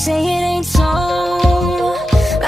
say it ain't so.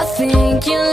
I think you're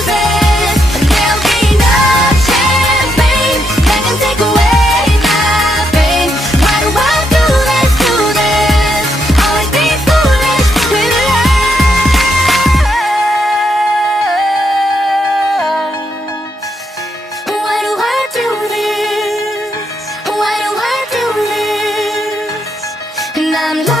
I'm lost.